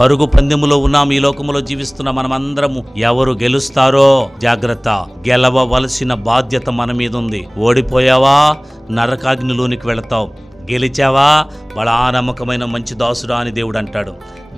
పరుగు పందెములో ఉన్నాం ఈ లోకములో జీవిస్తున్న మనమందరము. ఎవరు గెలుస్తారో జాగ్రత్త. గెలవవలసిన బాధ్యత మన మీద ఉంది ఓడిపోయావా? నరకాగ్నిలోనికి వెళతావు. గెలిచావా? బలా నమ్మకమైన మంచి దాసుడా అని దేవుడు అంటాడు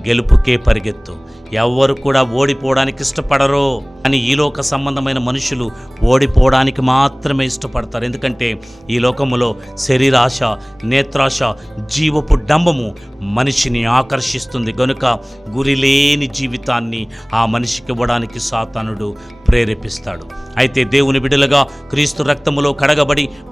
గెలుపుకే పరిగెత్తు. ఎవ్వరు కూడా ఓడిపోవడానికి ఇష్టపడరు. కానీ ఈ లోక సంబంధమైన మనుషులు ఓడిపోవడానికి మాత్రమే ఇష్టపడతారు. ఎందుకంటే ఈ లోకములో శరీరాశ నేత్రాశ జీవపు డంబము మనిషిని ఆకర్షిస్తుంది. గనుక గురిలేని జీవితాన్ని ఆ మనిషికి ఇవ్వడానికి సాతానుడు ప్రేరేపిస్తాడు. అయితే దేవుని బిడ్డలుగా క్రీస్తు రక్తములో కడగబడి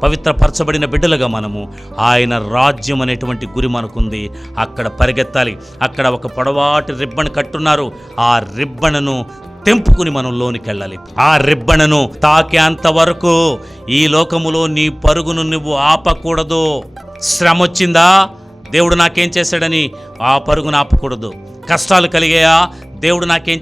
పవిత్రపరచబడిన బిడ్డలుగా మనము ఆయన రాజ్యం అనేటువంటి గురి మనకుంది. అక్కడ పరిగెత్తాలి. అక్కడ ఒక పొడవాటి రిబ్బన్ కట్టున్నారు. ఆ రిబ్బన్ను తెంపుకుని మనం లోనికి వెళ్ళాలి ఆ రిబ్బన్ను తాకేంత వరకు ఈ లోకములో నీ పరుగును నువ్వు ఆపకూడదు. శ్రమ వచ్చిందా దేవుడు నాకేం చేశాడని? ఆ పరుగును ఆపకూడదు. కష్టాలు కలిగాయా? దేవుడు నాకేం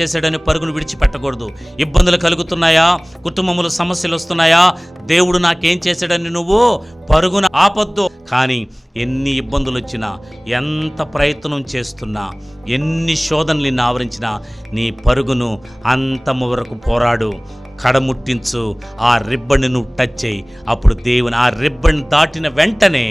చేశాడని పరుగును విడిచిపెట్టకూడదు. ఇబ్బందులు కలుగుతున్నాయా? కుటుంబములు సమస్యలు వస్తున్నాయా? దేవుడు నాకేం చేశాడని నువ్వు పరుగున ఆపొద్దు. కానీ ఎన్ని ఇబ్బందులు వచ్చినా ఎంత ప్రయత్నం చేస్తున్నా ఎన్ని శోధనలు నిన్ను ఆవరించినా నీ పరుగును అంతము వరకు పోరాడు. కడముట్టించు ఆ రిబ్బన్ని నువ్వు టచ్ చేయి. అప్పుడు దేవుని ఆ రిబ్బన్ దాటిన వెంటనే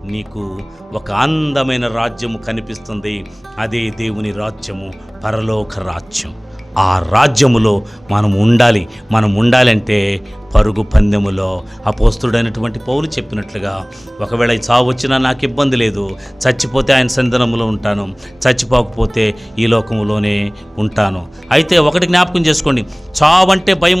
నీకు ఒక అందమైన రాజ్యము కనిపిస్తుంది. అదే దేవుని రాజ్యము పరలోక రాజ్యం. ఆ రాజ్యములో మనం ఉండాలి. మనం ఉండాలంటే పరుగు పందెములో అపోస్తుడైనటువంటి పౌలు చెప్పినట్లుగా ఒకవేళ చావు వచ్చినా నాకు ఇబ్బంది లేదు. చచ్చిపోతే ఆయన సందనములో ఉంటాను. చచ్చిపోకపోతే ఈ లోకములోనే ఉంటాను. అయితే ఒకటి జ్ఞాపకం చేసుకోండి. చావు అంటే భయం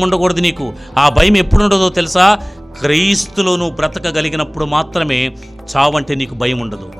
ఉండకూడదు నీకు. ఆ భయం ఎప్పుడు ఉండదో తెలుసా? క్రీస్తులో నువ్వు బ్రతకగలిగినప్పుడు మాత్రమే చావంటే నీకు భయం ఉండదు.